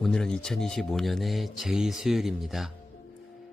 오늘은 2025년의 제2 수요일입니다.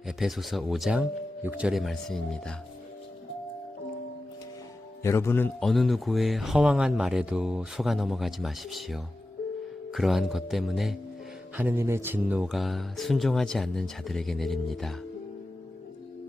에페소서 5장 6절의 말씀입니다. 여러분은 어느 누구의 허황한 말에도 속아 넘어가지 마십시오. 그러한 것 때문에 하느님의 진노가 순종하지 않는 자들에게 내립니다.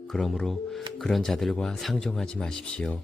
그러므로 그런 자들과 상종하지 마십시오.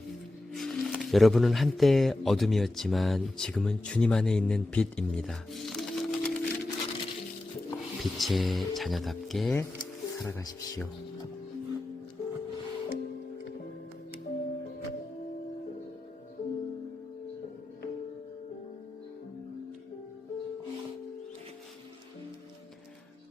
여러분은 한때 어둠이었지만 지금은 주님 안에 있는 빛입니다. 빛의 자녀답게 살아가십시오.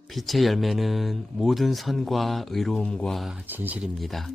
빛의 열매는 모든 선과 의로움과 진실입니다.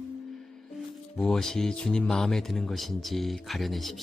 무엇이 주님 마음에 드는 것인지 가려내십시오.